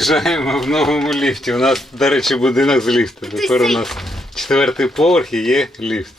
переїжджаємо в новому ліфті. У нас, до речі, будинок з ліфта. Тепер у нас четвертий поверх і є ліфт.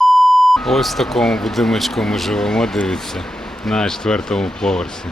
Ось в такому будиночку ми живемо, дивіться, на четвертому поверсі.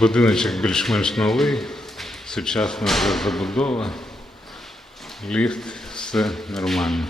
Будиночок більш-менш новий, сучасна вже забудова, ліфт, все нормально.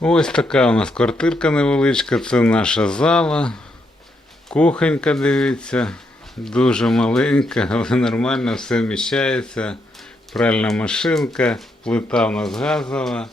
Ось така у нас квартирка невеличка, це наша зала. Кухонька, дивіться, дуже маленька, але нормально все вміщається. Пральна машинка, плита у нас газова,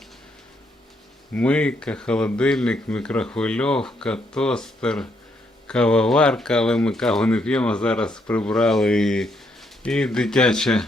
мийка, холодильник, мікрохвильовка, тостер, кавоварка, але ми каву не п'ємо, зараз прибрали і, і дитяча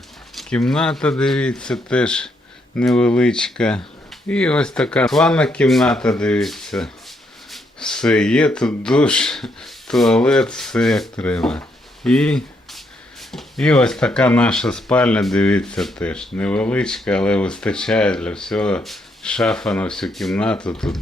кімната, дивіться, теж невеличка. І ось така ванна кімната, дивіться. Все є, тут душ, туалет, все як треба. І, і ось така наша спальня, дивіться, теж. Невеличка, але вистачає для всього. Шафа на всю кімнату, тут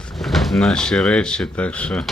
наші речі, так що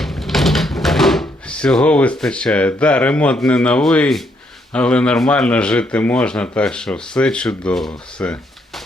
всього вистачає. Да, ремонт не новий, але нормально жити можна, так що все чудово, все.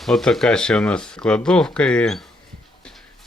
Отака ще у нас кладовка є.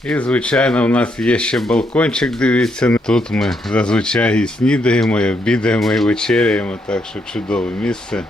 І, звичайно, у нас є ще балкончик, дивіться. Тут ми зазвичай і снідаємо, і обідаємо, і вечеряємо, так що чудове місце.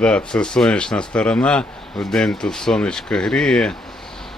Да, це сонячна сторона, вдень тут сонечко гріє,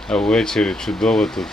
а ввечері чудово тут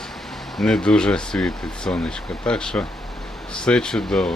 не дуже світить сонечко. Так що все чудово.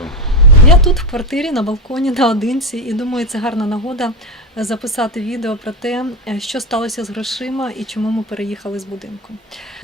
Я тут в квартирі на балконі наодинці, і думаю, це гарна нагода записати відео про те, е, що сталося з грошима і чому ми переїхали з будинку.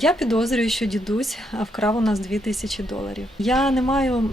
Я підозрюю, що дідусь вкрав у нас 2000 доларів. Я не маю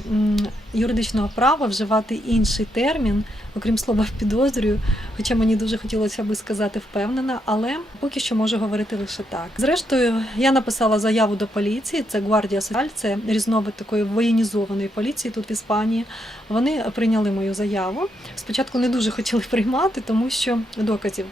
юридичного права вживати інший термін, окрім слова підозрюю, хоча мені дуже хотілося би сказати впевнена, але поки що можу говорити лише так. Зрештою, я написала заяву до поліції. Це Гвардія Соціаль, це різновид такої воєнізованої поліції тут в Іспанії. Вони прийняли мою заяву. Спочатку не дуже хотіли приймати, тому що доказів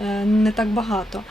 е, не так багато.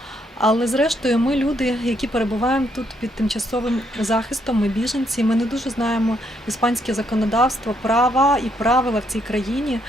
Але зрештою, ми люди, які перебуваємо тут під тимчасовим захистом, ми біженці. Ми не дуже знаємо іспанське законодавство, права і правила в цій країні.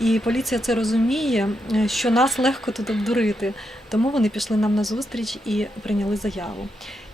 І поліція це розуміє, е, що нас легко тут обдурити. Тому вони пішли нам на зустріч і прийняли заяву.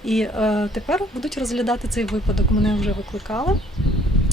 І е, тепер будуть розглядати цей випадок. Мене вже викликали.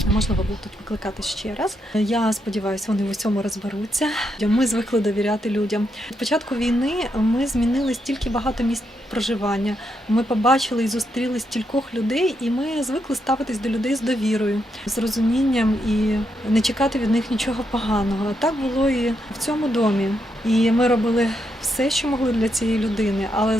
Можливо, будуть викликати ще раз. Я сподіваюся, вони в усьому розберуться. Ми звикли довіряти людям. Від початку війни ми змінили стільки багато місць проживання. Ми побачили і зустріли стількох людей, і ми звикли ставитись до людей з довірою, з розумінням і не чекати від них нічого поганого. Так було і в цьому домі. І ми робили все, що могли для цієї людини, але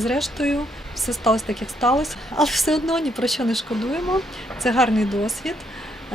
зрештою. Все сталося так, як сталося, але все одно ні про що не шкодуємо. Це гарний досвід.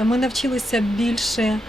Ми навчилися більше,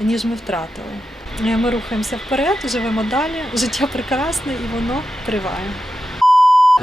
ніж ми втратили. Ми рухаємося вперед, живемо далі. Життя прекрасне і воно триває.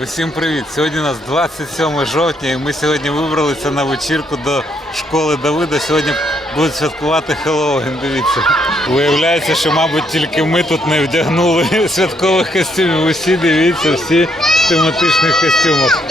Усім привіт! Сьогодні у нас 27 жовтня і ми сьогодні вибралися на вечірку до школи Давида. Сьогодні будуть святкувати Хеллоуін. Дивіться. Виявляється, що, мабуть, тільки ми тут не вдягнули святкових костюмів. Усі дивіться, всі в тематичних костюмах.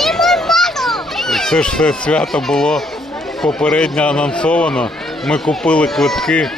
Це ж все свято було попередньо анонсовано. Ми купили квитки.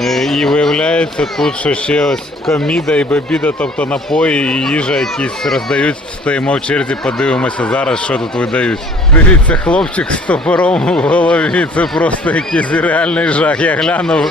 Е, І виявляється тут, що ще ось коміда і бебіда, тобто напої і їжа якісь роздають. Стоїмо в черзі, подивимося зараз, що тут видають. Дивіться, хлопчик з топором в голові. Це просто якийсь реальний жах. Я глянув.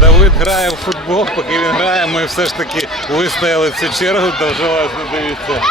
Давид грає в футбол, поки він грає, ми все ж таки вистояли цю чергу, довжилась, дивіться.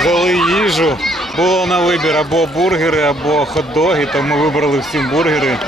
Взяли їжу. Було на вибір або бургери, або хот-доги, то ми вибрали всім бургери,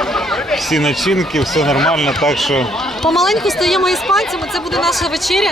всі начинки, все нормально, так що Помаленьку стаємо іспанцями. Це буде наша вечеря.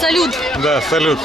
Салют. да, салют.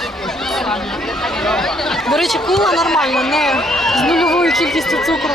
До речі, кула нормальна, не з нульовою кількістю цукру.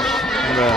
Да.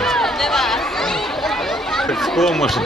Так скло можна.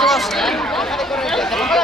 Клас.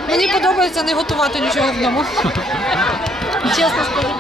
Мені подобається не готувати нічого вдома. Чесно скажу.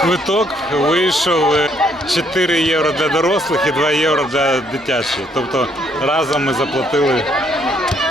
Квиток вийшов е, 4 євро для дорослих і 2 євро для дитячих. Тобто разом ми заплатили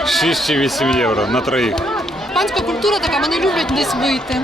6 чи 8 євро на троїх. Іспанська культура така, вони люблять десь вийти,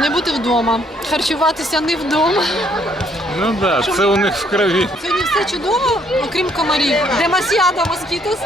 не бути вдома, харчуватися не вдома. Ну так, да, це у них в крові. Сьогодні все чудово, окрім комарів. Демасіада москітос.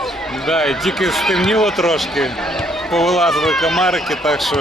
Да, і тільки стемніло трошки, повилазили комарики, так що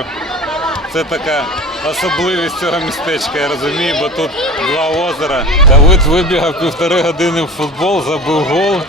це така особливість цього містечка, я розумію, бо тут два озера. Давид вибігав півтори години в футбол, забив гол.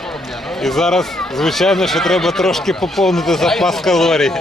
І зараз, звичайно, що треба трошки поповнити запас калорій.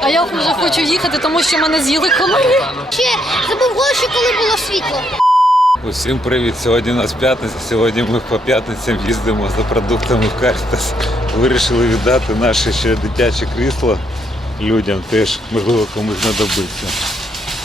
А я вже хочу їхати, тому що мене з'їли комарі. Ще забув гроші, коли було світло. Усім привіт! Сьогодні у нас п'ятниця. Сьогодні ми по п'ятницям їздимо за продуктами в Карітас. Вирішили віддати наше ще дитяче крісло людям, теж можливо комусь знадобиться.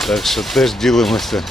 Так що теж ділимося.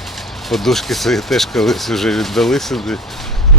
Подушки свої теж колись вже віддали сюди.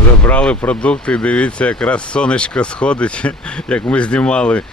Забрали продукти і дивіться, якраз сонечко сходить, як ми знімали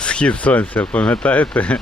схід сонця, пам'ятаєте?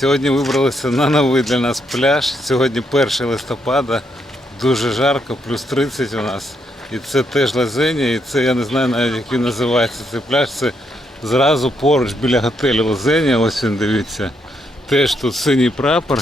Сьогодні вибралися на новий для нас пляж. Сьогодні 1 листопада. Дуже жарко, плюс 30 у нас. І це теж Лазеня, і це я не знаю навіть, як він називається цей пляж. Це зразу поруч біля готелю Лазеня. Ось він дивіться. Теж тут синій прапор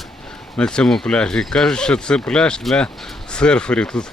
на цьому пляжі. І кажуть, що це пляж для серферів. Тут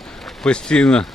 постійно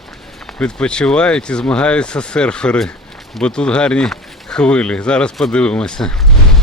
відпочивають і змагаються серфери, бо тут гарні хвилі. Зараз подивимося.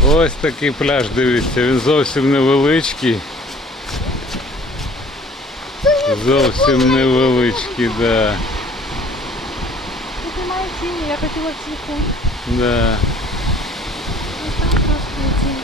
Ось такий пляж, дивіться, він зовсім невеличкий. Зовсім невеличкий, да. Тут немає тіні, я хотіла в цвіку. Да. Тінь.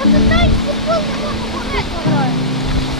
А ти знаєш, футбол не можна багато.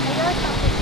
А я так.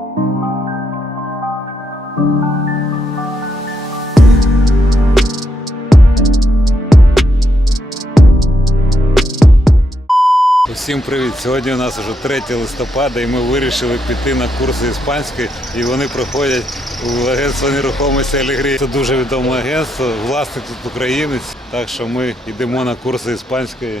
Усім привіт! Сьогодні у нас вже 3 листопада і ми вирішили піти на курси іспанської і вони проходять у агентство нерухомості Алігрі. Це дуже відоме агентство, власник тут українець, так що ми йдемо на курси іспанської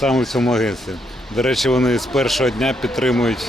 саме в цьому агентстві. До речі, вони з першого дня підтримують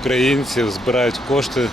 українців, збирають кошти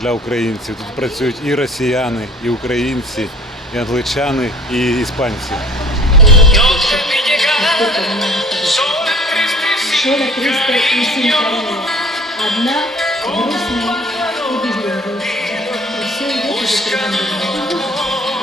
для українців. Тут працюють і росіяни, і українці, і англичани, і іспанці. Sola triste y sin cariño, одна, грустная и безлюбовная. И все идет из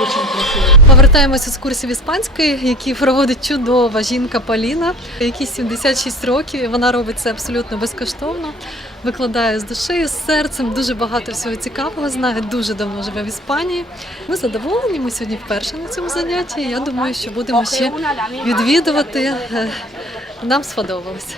Очень красиво. Повертаємося з курсів іспанської, які проводить чудова жінка Поліна, якій 76 років. Вона робить це абсолютно безкоштовно, викладає з душею, з серцем. Дуже багато всього цікавого знає. Дуже давно живе в Іспанії. Ми задоволені. Ми сьогодні вперше на цьому занятті. Я думаю, що будемо ще відвідувати. Е, Нам сподобалось.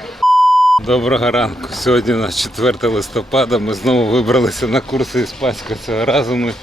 Доброго ранку. Сьогодні у нас 4 листопада. Ми знову вибралися на курси іспанського. Цього разу ми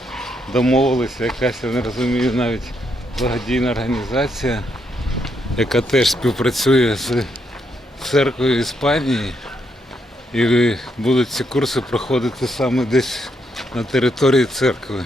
домовилися, якась я не розумію навіть благодійна організація, яка теж співпрацює з церквою Іспанії. І будуть ці курси проходити саме десь на території церкви.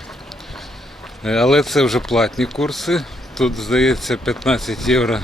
Але це вже платні курси. Тут, здається, 15 євро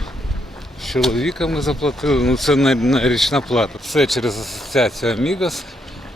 з чоловіка ми заплатили. Ну це річна плата. Все через асоціацію Амігос.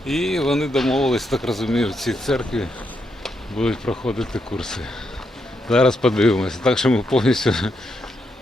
І вони домовились, так розумію, в цій церкві будуть проходити курси. Зараз подивимося. Так що ми повністю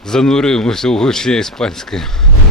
занурюємося у вивчення іспанської.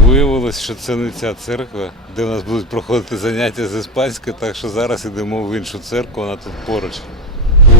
Виявилось, що це не ця церква, де в нас будуть проходити заняття з іспанської, так що зараз йдемо в іншу церкву, вона тут поруч.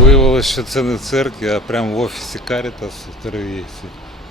Виявилось, що це не в церкві, а прямо в офісі Карітас в Теревійці.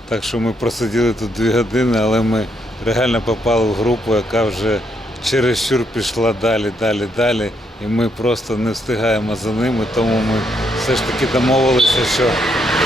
Так що ми просиділи тут дві години, але ми реально попали в групу, яка вже чересчур пішла далі, далі, далі. І ми просто не встигаємо за ними, тому ми все ж таки домовилися, що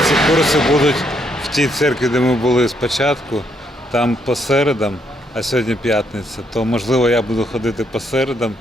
ці курси будуть в тій церкві, де ми були спочатку, там по середам, а сьогодні п'ятниця, то можливо я буду ходити по середам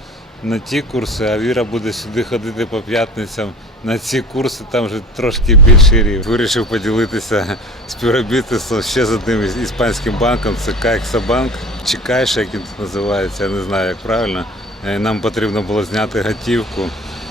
на ті курси, а Віра буде сюди ходити по п'ятницям на ці курси, там вже трошки більший рівень. Вирішив поділитися співробітництвом ще з одним іспанським банком, це Кайксабанк, чи Кайша, як він називається, я не знаю, як правильно. Е, Нам потрібно було зняти готівку.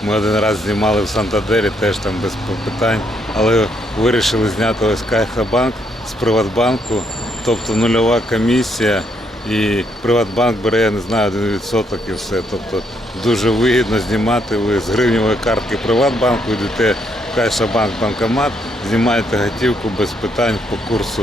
Ми один раз знімали в Сантадері, теж там без питань, але вирішили зняти ось Кайхабанк з Приватбанку, тобто нульова комісія. І Приватбанк бере, я не знаю, 1% і все. Тобто дуже вигідно знімати. Ви з гривневої картки Приватбанку йдете в Кайшабанк банкомат, знімаєте готівку без питань по курсу.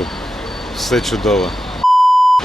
Все чудово.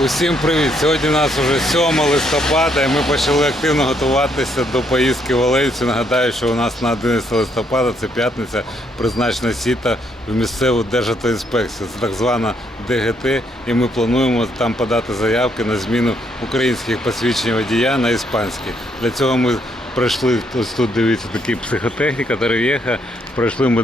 Усім привіт! Сьогодні у нас вже 7 листопада і ми почали активно готуватися до поїздки в Валенцію. Нагадаю, що у нас на 11 листопада, це п'ятниця, призначена сіта в місцеву Державтоінспекцію. Це так звана ДГТ, і ми плануємо там подати заявки на зміну українських посвідчень водія на іспанські. Для цього ми пройшли ось тут. Дивіться, такий психотехніка Терев'єха. Пройшли ми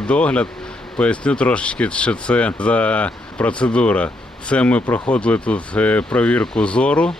догляд. Поясню трошечки, що це за процедура. Це ми проходили тут е, провірку зору.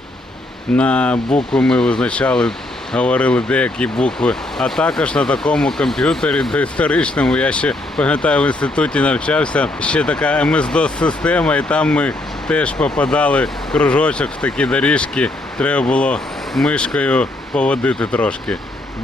На букви ми визначали, говорили деякі букви, а також на такому комп'ютері доісторичному. Я ще пам'ятаю в інституті навчався. Ще така МСДОС-система, і там ми теж попадали в кружочок в такі доріжки. Треба було мишкою поводити трошки.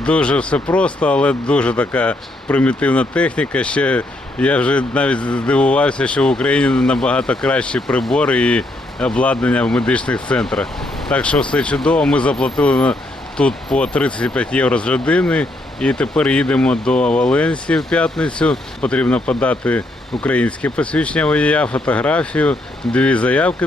Дуже все просто, але дуже така примітивна техніка. Ще я вже навіть здивувався, що в Україні набагато кращі прибори і обладнання в медичних центрах. Так що все чудово. Ми заплатили тут по 35 євро з людини. І тепер їдемо до Валенсії в п'ятницю. Потрібно подати українське посвідчення водія, фотографію, дві заявки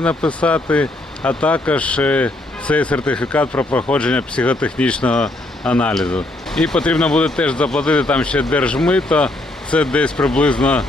написати, а також е, цей сертифікат про проходження психотехнічного аналізу. І потрібно буде теж заплатити там ще держмито, це десь приблизно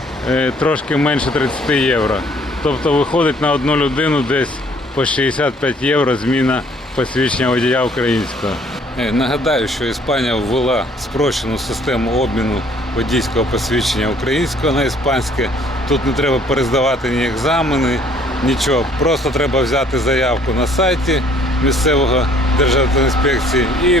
е, трошки менше 30 євро. Тобто виходить на одну людину десь по 65 євро зміна посвідчення водія українського. Е, Нагадаю, що Іспанія ввела спрощену систему обміну водійського посвідчення українського на іспанське. Тут не треба перездавати ні екзамени, нічого. Просто треба взяти заявку на сайті місцевого державної інспекції і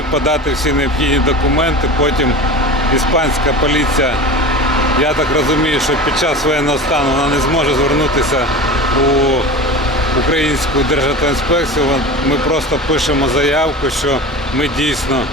подати всі необхідні документи. Потім іспанська поліція, я так розумію, що під час воєнного стану вона не зможе звернутися у українську державтоінспекцію. Ми просто пишемо заявку, що ми дійсно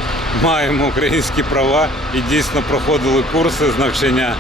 маємо українські права і дійсно проходили курси з навчання.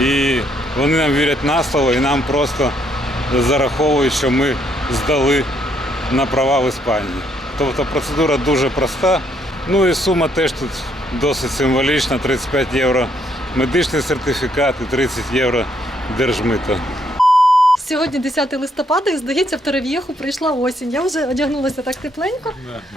І вони нам вірять на слово і нам просто зараховують, що ми здали на права в Іспанії. Тобто процедура дуже проста. Ну і сума теж тут досить символічна: 35 євро медичний сертифікат і 30 євро держмито. Сьогодні 10 листопада, і здається, в Терев'єху прийшла осінь. Я вже одягнулася так тепленько.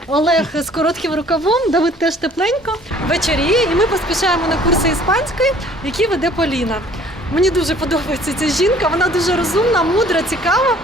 Олег з коротким рукавом, Давид теж тепленько. Вечоріє, і ми поспішаємо на курси іспанської, які веде Поліна. Мені дуже подобається ця жінка, вона дуже розумна, мудра, цікава.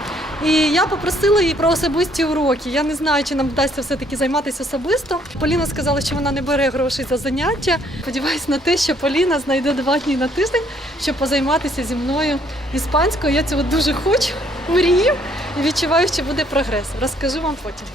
І я попросила її про особисті уроки. Я не знаю, чи нам вдасться все-таки займатися особисто. Поліна сказала, що вона не бере грошей за заняття. Сподіваюсь на те, що Поліна знайде два дні на тиждень, щоб позайматися зі мною іспанською. Я цього дуже хочу, мрію і відчуваю, що буде прогрес. Розкажу вам потім.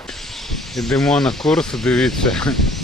Йдемо на курси, дивіться.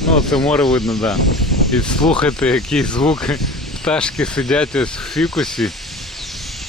Ну, це море видно, так. Да. І слухайте, які звуки пташки сидять ось в фікусі.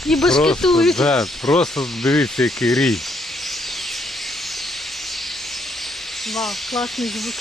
І Просто, да, просто дивіться, який рій. Вау, класний звук.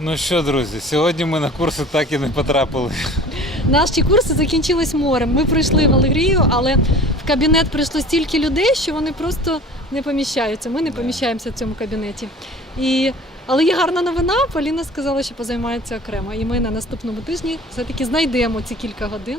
Ну що, друзі, сьогодні ми на курси так і не потрапили. Наші курси закінчились морем. Ми прийшли в Алегрію, але в кабінет прийшло стільки людей, що вони просто не поміщаються. Ми не поміщаємося в цьому кабінеті. І... Але є гарна новина. Поліна сказала, що позаймається окремо. І ми на наступному тижні все-таки знайдемо ці кілька годин,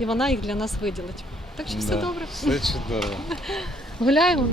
і вона їх для нас виділить. Так що все Да, добре. Все чудово. Гуляємо.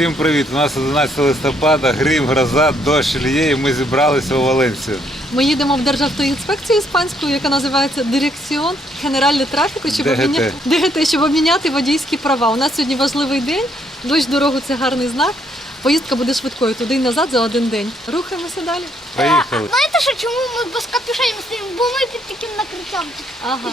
Усім привіт! У нас 11 листопада, грім, гроза, дощ, ліє, і ми зібралися у Валенцію. Ми їдемо в Державну інспекцію іспанську, яка називається Дирекціон Генеральне трафіку, щоб ДГТ. обміняти ДГТ, щоб обміняти водійські права. У нас сьогодні важливий день. Дощ дорогу це гарний знак. Поїздка буде швидкою туди і назад за один день. Рухаємося далі. Поїхали. Знаєте, що чому ми без капюшонів стоїмо? Бо ми під таким накриттям. Ага.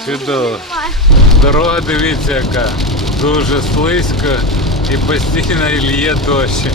Чудово. Дорога, дивіться, яка дуже слизько і постійно ліє дощ.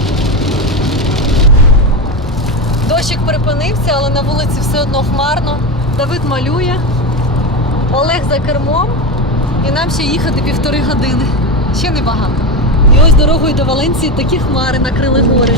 Дощик припинився, але на вулиці все одно хмарно. Давид малює, Олег за кермом, і нам ще їхати півтори години. Ще небагато. І ось дорогою до Валенції такі хмари накрили гори.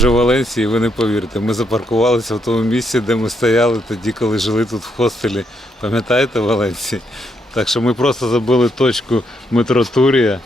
Вже в Валенсії, ви не повірите. Ми запаркувалися в тому місці, де ми стояли тоді, коли жили тут в хостелі. Пам'ятаєте в Валенсії? Так що ми просто забили точку метро Турія.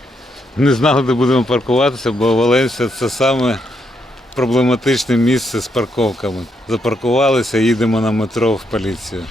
Не знали, де будемо паркуватися, бо Валенсія це саме проблематичне місце з парковками. Запаркувалися, їдемо на метро в поліцію.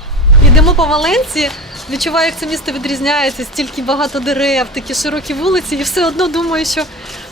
Йдемо по Валенції. Відчуваю, як це місто відрізняється, стільки багато дерев, такі широкі вулиці, і все одно думаю, що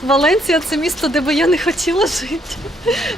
Валенція це місто, де би я не хотіла жити.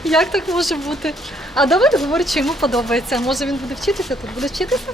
Як так може бути? А Давид говорить, що йому подобається. Може він буде вчитися тут? Буде вчитися?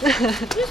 Плюс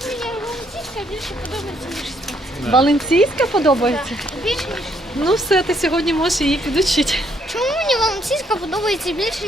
більше подобається, ніж. Валенційська подобається? Більше, ніж Ну все, ти сьогодні можеш її підучити. Чому мені валентинська подобається більше,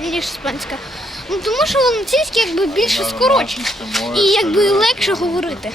ніж іспанська? Ну тому що валентинська якби більше скорочень і якби легше говорити.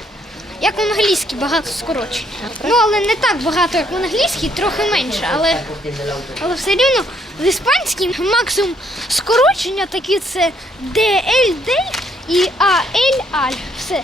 Як в англійській багато скорочень. Ну але не так багато, як в англійській, трохи менше. Але, але все рівно в іспанській максимум скорочення такі це D і AL. Все.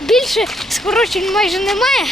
Більше скорочень майже немає.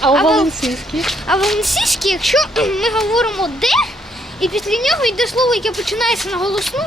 А у А вал- Валенційській? А в англійській, якщо ми говоримо де, і після нього йде слово, яке починається на голосну,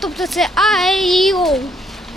тобто це А, Е, І, О.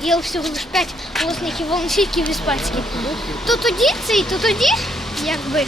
Є всього лише 5 голосних і в англійській, і в. То тоді цей, то тоді, якби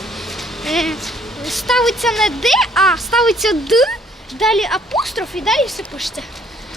е, ставиться не Д, а ставиться Д, далі апостроф і далі все пишеться.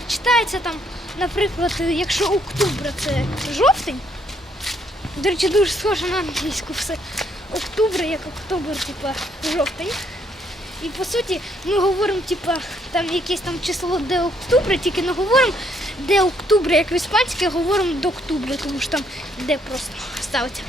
Читається там, наприклад, якщо октябрь це жовтень, до речі, дуже схоже на англійську все. Октябрь, як октобер, типа жовтень. І по суті, ми говоримо, типа, там якесь там число де октября, тільки не говоримо де октября, як в іспанській, говоримо до октября, тому що там де просто ставиться.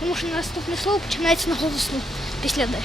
Тому що наступне слово починається на голосну після де.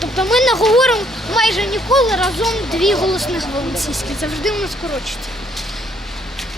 Тобто ми не говоримо майже ніколи разом дві голосних валенційські. Завжди воно скорочується.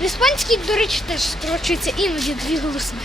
В іспанській, до речі, теж скорочується іноді дві голосних.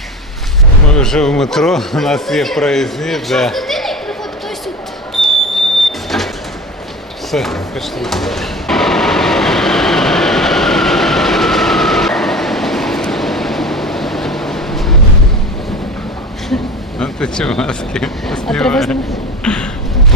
Ми вже в метро, у нас є проїзні, де Дитина і приходить той суд. Все, пішли. Ти чого маски знімаєш?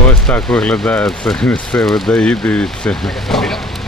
Ось так виглядає це місцеве ДАІ, дивіться.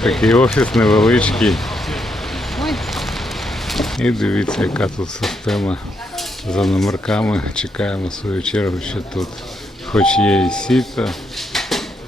Такий офіс невеличкий. І дивіться, яка тут система за номерками. Чекаємо свою чергу ще тут. Хоч є і сіта,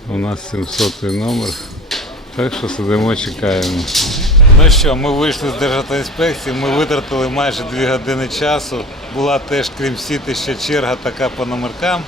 у нас 700 номер. Так що сидимо, чекаємо. Ну що, ми вийшли з Державтоінспекції, ми витратили майже 2 години часу. Була теж, крім сіти, ще черга така по номеркам.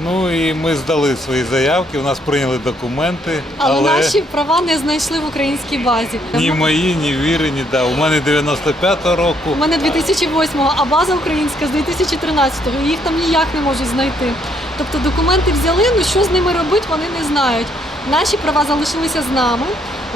Ну і ми здали свої заявки, у нас прийняли документи, але, наші права не знайшли в українській базі. ні мої, ні віри, ні да. У мене 95-го року. У мене 2008-го, а база українська з 2013-го. і Їх там ніяк не можуть знайти. Тобто документи взяли, ну що з ними робити, вони не знають. Наші права залишилися з нами.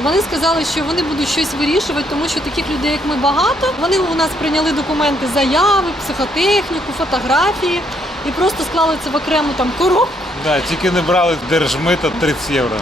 Вони сказали, що вони будуть щось вирішувати, тому що таких людей, як ми, багато. Вони у нас прийняли документи, заяви, психотехніку, фотографії і просто склали це в окрему там коробку. Да, тільки не брали держмита 30 євро.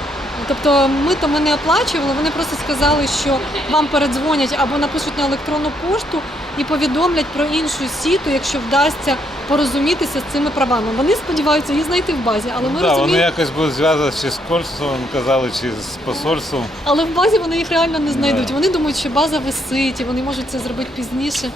Тобто ми то ми не оплачували, вони просто сказали, що вам передзвонять або напишуть на електронну пошту і повідомлять про іншу сіту, якщо вдасться порозумітися з цими правами. Вони сподіваються її знайти в базі, але ми да, вони якось будуть зв'язати чи з консульством, казали, чи з посольством. але в базі вони їх реально не знайдуть. Да. Вони думають, що база висить, і вони можуть це зробити пізніше.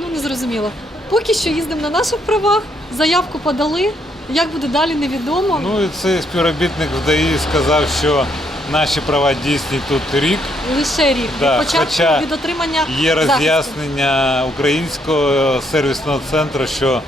Ну не зрозуміло. Поки що їздимо на наших правах, заявку подали. Як буде далі, невідомо. Ну і цей співробітник в ДАІ сказав, що наші права дійсні тут рік. Лише рік Да, від початку хоча від отримання Є роз'яснення українського сервісного центру, що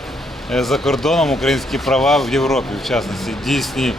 е, за кордоном українські права в Європі, в частності, дійсні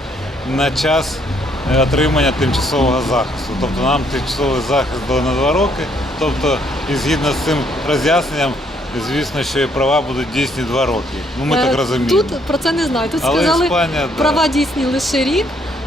на час е, отримання тимчасового захисту. Тобто нам тимчасовий захист дали на два роки. Тобто, і згідно з цим роз'ясненням, звісно, що права будуть дійсні два роки. Ну ми Е, так розуміємо. Тут про це не знаю. Тут Але сказали, Іспанія, да. права дійсні лише рік.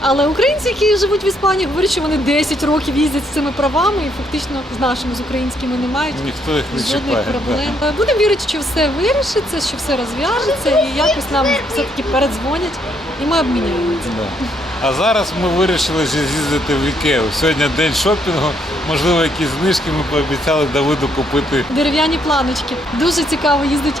Але українці, які живуть в Іспанії, говорять, що вони 10 років їздять з цими правами і фактично з нашими, з українськими не мають Ніхто їх не жодних чіпає. проблем. Е, Будемо вірити, що все вирішиться, що все розв'яжеться і якось нам все-таки передзвонять і ми обміняємося. Да. А зараз ми вирішили з'їздити в Ікеу. Сьогодні день шопінгу. Можливо, якісь знижки ми пообіцяли Давиду купити. Дерев'яні планочки. Дуже цікаво їздити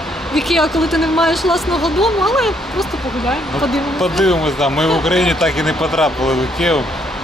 в Ікеа, коли ти не маєш власного дому, але просто погуляємо, подивимося. Подивимось, да. ми в Україні так і не потрапили в Ікеу.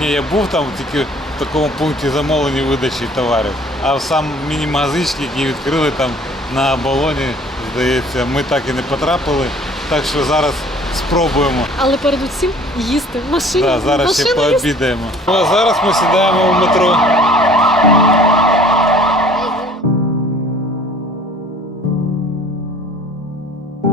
Ні, я був там тільки в такому пункті замовлення видачі товарів. А в сам міні-магазинчик, який відкрили там на балоні, здається, ми так і не потрапили. Так що зараз спробуємо. Але передусім їсти. Машину, Да, зараз ще машину їсти. пообідаємо. Ну, а зараз ми сідаємо в метро.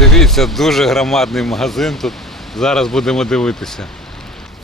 Дивіться, дуже громадний магазин тут. Зараз будемо дивитися.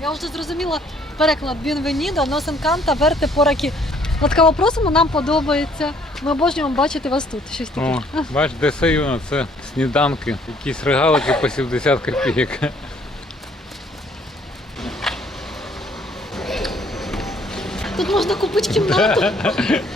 Я вже зрозуміла переклад Бінвенідо, Нос Енканта, Верте Поракі. Над кавопросом нам подобається. Ми обожнюємо бачити вас тут. Щось таке. О, бач, де Саюна, це сніданки, якісь регалики по 70 копійок. Тут можна купити кімнату.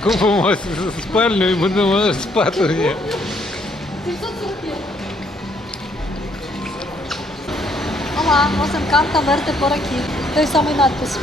Купимо спальню і будемо спати. в ній. 745. Ага, Нос Енканта, Верте Поракі. Той самий надпис.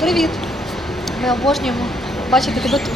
Привіт. Ми обожнюємо бачити тебе тут.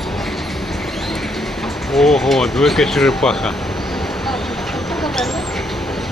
Ого, двойка черепаха.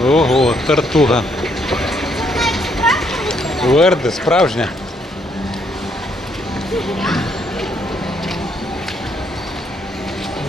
Ого, тартуга. Верде, справжня.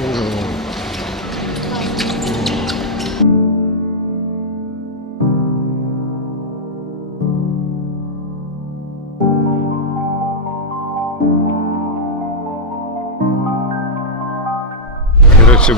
Коротше,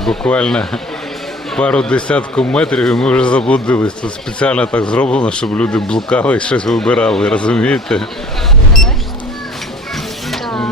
буквально пару десятків метрів і ми вже заблудились. Тут спеціально так зроблено, щоб люди блукали і щось вибирали, розумієте?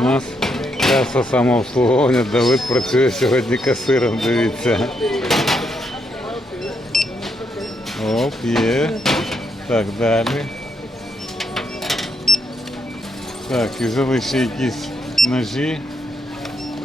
У нас каса самообслуговування, Давид працює сьогодні касиром, дивіться. Оп, є. Так, далі. Так, і взяли ще якісь ножі.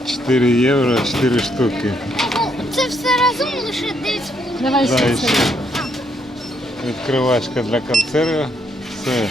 4 євро, 4 штуки. Ну, це все разом лише 9,5. Давай Да, ще це. відкривачка для консерви. Все.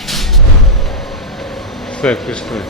Все, пішли.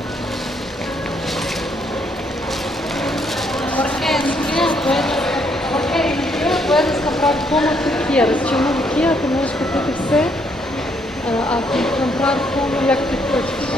Чому в Ikea ти можеш купити все, е, а comprar como як ти хочеш.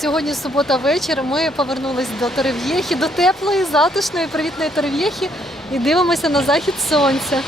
Сьогодні субота вечір. Ми повернулись до Терев'єхи, до теплої, затишної, привітної Терев'єхи і дивимося на захід сонця.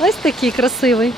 Ось такий красивий.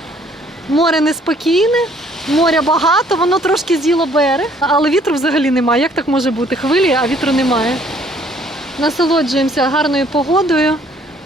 Море неспокійне, моря багато, воно трошки з'їло берег, але вітру взагалі немає. Як так може бути? Хвилі, а вітру немає. Насолоджуємося гарною погодою,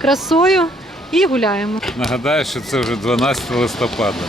красою і гуляємо. Нагадаю, що це вже 12 листопада.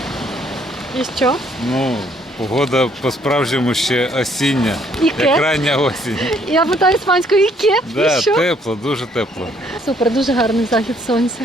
І що? Ну, погода по-справжньому ще осіння, Іке? як рання осінь. Я питаю іспанською іке? Да, і що? тепло, дуже тепло. Супер, дуже гарний захід сонця.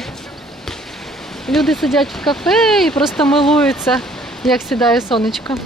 Люди сидять в кафе і просто милуються, як сідає сонечко.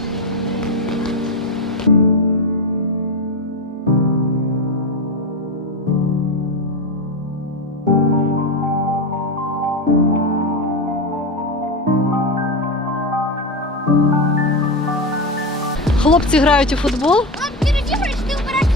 Хлопці грають у футбол.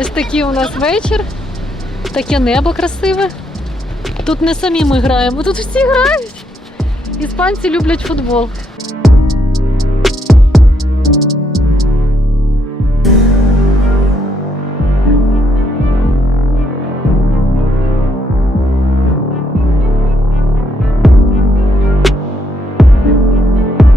Ось такий у нас вечір. Таке небо красиве. Тут не самі ми граємо, тут всі грають. Іспанці люблять футбол.